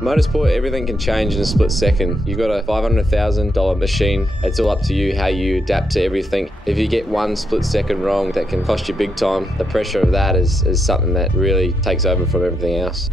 Motorsport, everything can change in a split second. You've got a $500,000 machine. It's all up to you how you adapt to everything. If you get one split second wrong, that can cost you big time. The pressure of that is, is something that really takes over from everything else.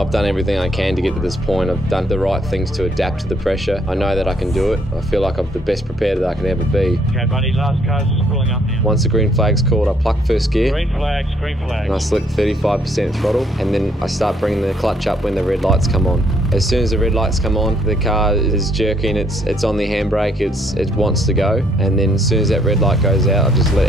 I've done everything I can to get to this point. I've done the right things to adapt to the pressure. I know that I can do it. I feel like I'm the best prepared that I can ever be. Okay, buddy, last car's pulling up now. Once the green flag's called, I pluck first gear Green flags, green flags. and I select 35% throttle, and then I start bringing the clutch up when the red lights come on. As soon as the red lights come on, the car is jerking. It's it's on the handbrake. It's it wants to go, and then as soon as that red light goes out, I just let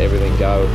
everything go.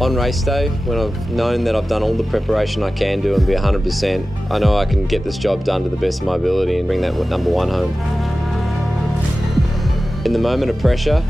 On race day, when I've known that I've done all the preparation I can do and be 100%, I know I can get this job done to the best of my ability and bring that number one home. In the moment of pressure,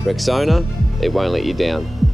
Rexona, it won't let you down.